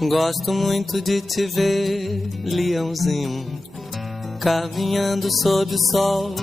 Gosto muito de te ver, leãozinho, caminhando sob o sol.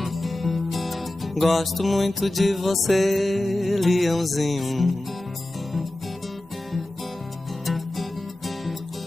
Gosto muito de você, leãozinho.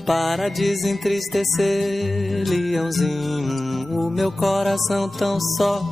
Para desentristecer, leãozinho, o meu coração tão só.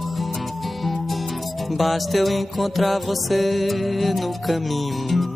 Basta eu encontrar você no caminho.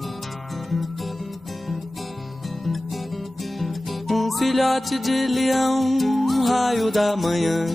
Um filhote de leão, um raio da manhã.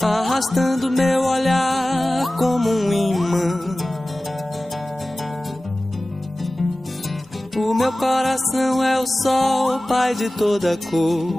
Arrastando meu olhar como um imã. O meu coração é o sol, pai de toda cor.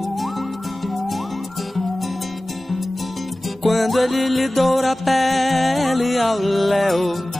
Quando ele lhe doura a pele ao léu.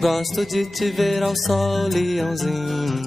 Gosto de te ver ao sol, leãozinho.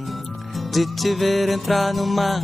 De te ver entrar no mar.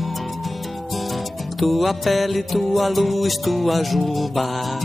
Tua pele, tua luz, tua juba.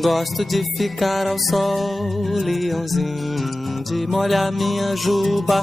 Gosto de ficar ao sol, leãozinho. De molhar minha juba.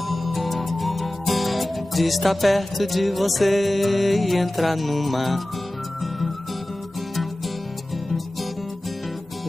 De estar perto de você e entrar no mar.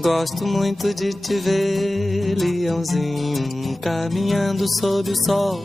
Gosto muito de te ver, leãozinho, caminhando sob o sol.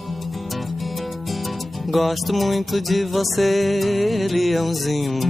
Gosto muito de você, leãozinho.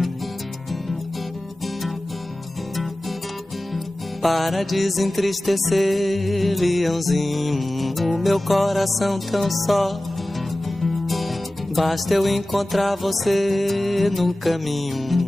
Para desentristecer, leãozinho, o meu coração tão só. Basta eu encontrar você no caminho.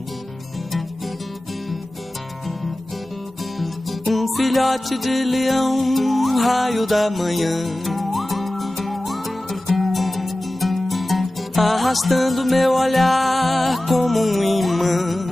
Um filhote de leão, um raio da manhã. Arrastando meu olhar como um imã.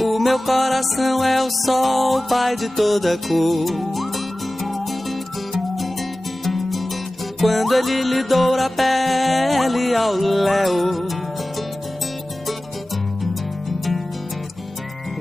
O meu coração é o sol, pai de toda cor. Quando ele lhe doura a pele ao léu.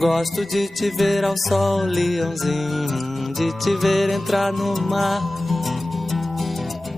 Gosto de te ver ao sol, leãozinho, de te ver entrar no mar.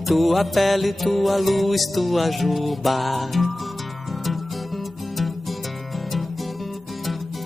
Tua pele, tua luz, tua juba.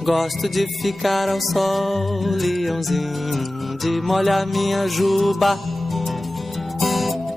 Gosto de ficar ao sol, leãozinho, de molhar minha juba.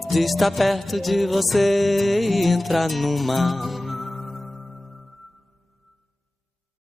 De estar perto de você e entrar no mar.